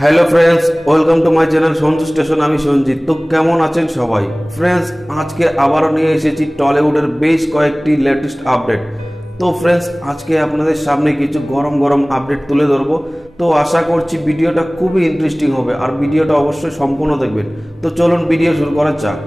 Hello friends welcome to my channel Sanju station আমি সঞ্জিত। তো কেমন আছেন সবাই? ফ্রেন্ডস আজকে আবারও নিয়ে এসেছি টলিউডের বেশ কয়েকটি লেটেস্ট আপডেট তো ফ্রেন্ডস আজকে আপনাদের সামনে কিছু গরম গরম আপডেট তুলে ধরবো। তো আশা করছি ভিডিওটা খুবই ইন্টারেস্টিং হবে, আর ভিডিওটা অবশ্যই সম্পূর্ণ দেখবেন। তো চলুন ভিডিও শুরু করা যাক।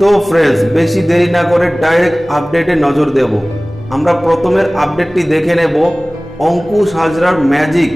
তো ফ্রেন্ডস বেশি দেরি না করে ডাইরেক্ট আপডেটে নজর দেব। আমরা প্রথমের আপডেটটি দেখে নেব। অঙ্কুশ হাজরার ম্যাজিক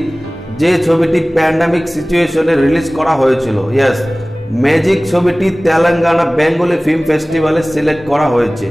যে ছবিটি প্যান্ডামিক সিচুয়েশনে রিলিজ করা হয়েছিল। ইয়াস ম্যাজিক ছবিটি তেলেঙ্গানা বেঙ্গলি ফিল্ম ফেস্টিভ্যালে সিলেক্ট করা হয়েছে।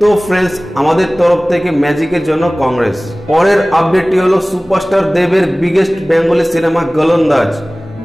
তো ফ্রেন্ডস আমাদের তরফ থেকে ম্যাজিকের জন্য কংগ্রেস পরের আপডেটটি হলো সুপারস্টার দেবের বিগেস্ট বেঙ্গলি সিনেমা গোলন্দাজ।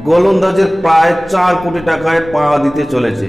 গোলন্দাজের প্রায় চার কোটি টাকায় পাওয়া দিতে চলেছে।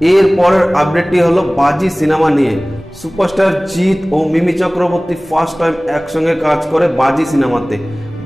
এর পরের আপডেটটি হলো বাজি সিনেমা নিয়ে। সুপারস্টার জিৎ ও মিমি চক্রবর্তী ফার্স্ট টাইম একসঙ্গে কাজ করে বাজি সিনেমাতে।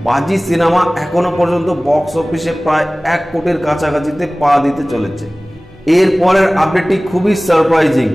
বাজি সিনেমা এখনও পর্যন্ত বক্স অফিসে প্রায় এক কোটির কাছাকাছিতে পা দিতে চলেছে। এর পরের আপডেটটি খুবই সারপ্রাইজিং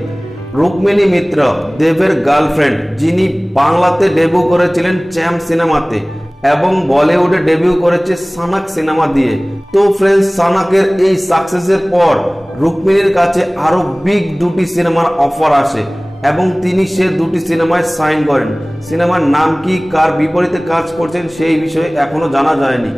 রুক্মিণী মিত্র, দেবের গার্লফ্রেন্ড যিনি বাংলাতে ডেবিউ করেছিলেন চ্যাম্প সিনেমাতে। এবং বলিউডে ডেবিউ করেছে সানাক সিনেমা দিয়ে। তো ফ্রেন্ডস সানাকের এই সাকসেসের পর রুক্মিণীর কাছে আরও বিগ দুটি সিনেমার অফার আসে এবং তিনি সে দুটি সিনেমায় সাইন করেন। সিনেমার নাম কি, কার বিপরীতে কাজ করছেন সেই বিষয়ে এখনও জানা যায়নি।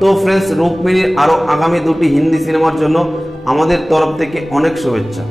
তো ফ্রেন্ডস রুক্মিণীর আরও আগামী দুটি হিন্দি সিনেমার জন্য আমাদের তরফ থেকে অনেক শুভেচ্ছা।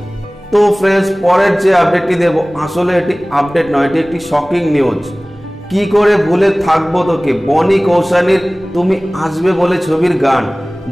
তো ফ্রেন্ডস পরের যে আপডেটটি দেব, আসলে এটি আপডেট নয়, এটি একটি শকিং নিউজ কি করে ভুলে থাকব তোকে? বনি কৌশানীর তুমি আসবে বলে ছবির গান,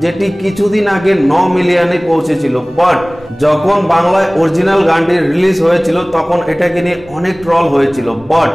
যেটি কিছুদিন আগে ন মিলিয়নে পৌঁছেছিল। বাট যখন বাংলায় অরিজিনাল গানটি রিলিজ হয়েছিল, তখন এটাকে নিয়ে অনেক ট্রল হয়েছিল। বাট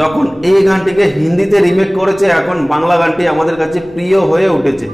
যখন এই গানটিকে হিন্দিতে রিমেক করেছে, এখন বাংলা গানটি আমাদের কাছে প্রিয় হয়ে উঠেছে।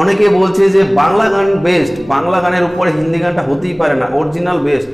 অনেকে বলছে যে, বাংলা গান বেস্ট বাংলা গানের উপরে হিন্দি গানটা হতেই পারে না অরিজিনাল বেস্ট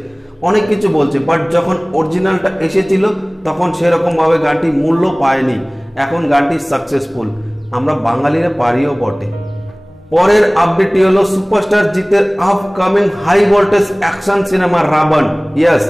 অনেক কিছু বলছে বাট যখন অরিজিনালটা এসেছিল, তখন সেরকমভাবে গানটি মূল্য পায়নি। এখন গানটি সাকসেসফুল আমরা বাঙালিরা পারিও বটে। পরের আপডেটটি হলো সুপারস্টার জিতের upcoming high voltage action cinema Raavan yes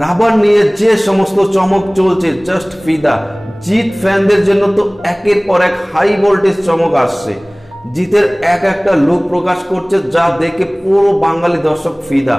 Raavan নিয়ে যে সমস্ত চমক চলছে জাস্ট ফিদা। জিত ফ্যানদের জন্য তো একের পর এক হাই ভোল্টেজ চমক আসছে। জিতের এক একটা লুক প্রকাশ করছে, যা দেখে পুরো বাঙালি দর্শক ফিদা।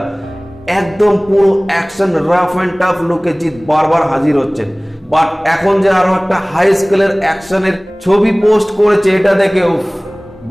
একদম পুরো অ্যাকশন রাফ অ্যান্ড টাফ লুকে জিত বারবার হাজির হচ্ছেন। বাট এখন যে আরও একটা হাই স্কেলের অ্যাকশনের ছবি পোস্ট করেছে, এটা দেখে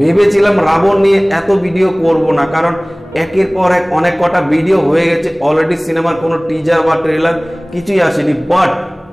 ভেবেছিলাম রাবণ নিয়ে এত ভিডিও করব না, কারণ একের পর এক অনেক কটা ভিডিও হয়ে গেছে। অলরেডি সিনেমার কোনো টিজার বা ট্রেলার কিছুই আসেনি। বাট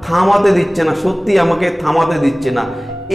থামাতে দিচ্ছে না, সত্যি আমাকে থামাতে দিচ্ছে না।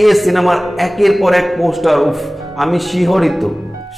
এ সিনেমার একের পর এক পোস্টার উফ, আমি শিহরিত।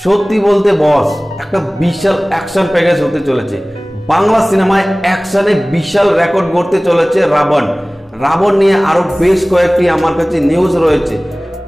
সত্যি বলতে বস একটা বিশাল অ্যাকশন প্যাকেজ হতে চলেছে। বাংলা সিনেমায় অ্যাকশনে বিশাল রেকর্ড গড়তে চলেছে রাবণ। রাবণ নিয়ে আরও বেশ কয়েকটি আমার কাছে নিউজ রয়েছে।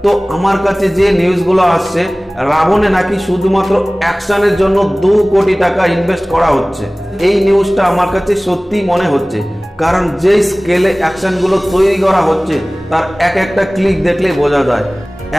তো আমার কাছে যে নিউজগুলো আসছে, রাবণে নাকি শুধুমাত্র অ্যাকশনের জন্য দু কোটি টাকা ইনভেস্ট করা হচ্ছে। এই নিউজটা আমার কাছে সত্যি মনে হচ্ছে। কারণ যে স্কেলে অ্যাকশনগুলো তৈরি করা হচ্ছে, তার এক একটা ক্লিক দেখলে বোঝা যায়।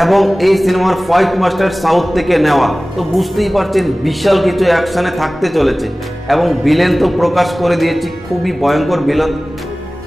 এবং এই সিনেমার ফাইট মাস্টার সাউথ থেকে নেওয়া। তো বুঝতেই পারছেন, বিশাল কিছু অ্যাকশানে থাকতে চলেছে এবং ভিলেন তো প্রকাশ করে দিয়েছি, খুবই ভয়ঙ্কর ভিলেন।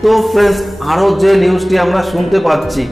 তো ফ্রেন্ডস আরও যে নিউজটি আমরা শুনতে পাচ্ছি,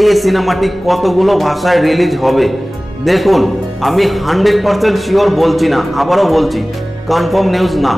এই সিনেমাটি কতগুলো ভাষায় রিলিজ হবে? দেখুন, আমি হান্ড্রেড পার্সেন্ট শিওর বলছি না, আবারও বলছি কনফার্ম নিউজ না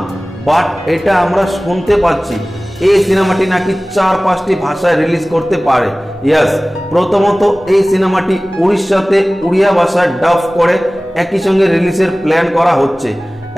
বাট এটা আমরা শুনতে পাচ্ছি। এই সিনেমাটি নাকি চার পাঁচটি ভাষায় রিলিজ করতে পারে? ইয়াস প্রথমত এই সিনেমাটি উড়িষ্যাতে উড়িয়া ভাষায় ডাব করে, একই সঙ্গে রিলিজের প্ল্যান করা হচ্ছে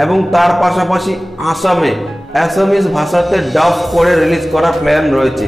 এবং তার পাশাপাশি আসামে অ্যাসামিজ ভাষাতে ডাব করে রিলিজ করার প্ল্যান রয়েছে।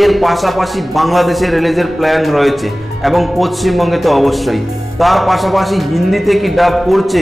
এর পাশাপাশি বাংলাদেশে রিলিজের প্ল্যান রয়েছে এবং পশ্চিমবঙ্গে তো অবশ্যই। তার পাশাপাশি হিন্দিতে কি ডাব করছে,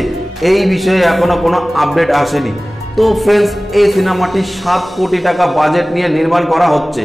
এই বিষয়ে এখনও কোনো আপডেট আসেনি। তো ফ্রেন্ডস এই সিনেমাটি সাত কোটি টাকা বাজেট নিয়ে নির্মাণ করা হচ্ছে।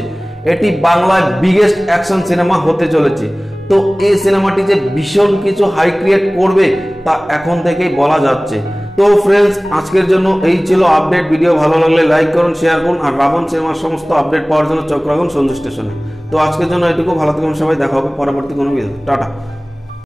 এটি বাংলায় বিগেস্ট অ্যাকশন সিনেমা হতে চলেছে। তো এই সিনেমাটি যে ভীষণ কিছু হাই ক্রিয়েট করবে, তা এখন থেকেই বলা যাচ্ছে। তো ফ্রেন্ডস আজকের জন্য এই ছিল আপডেট ভিডিও ভালো লাগলে লাইক করুন শেয়ার করুন, আর রাবণ সিনেমার সমস্ত আপডেট পাওয়ার জন্য চোখ রাখুন সঞ্জু স্টেশনে। তো আজকের জন্য এটুকু, ভালো থাকুন সবাই, দেখা হবে পরবর্তী কোনো ভিডিও টাটা।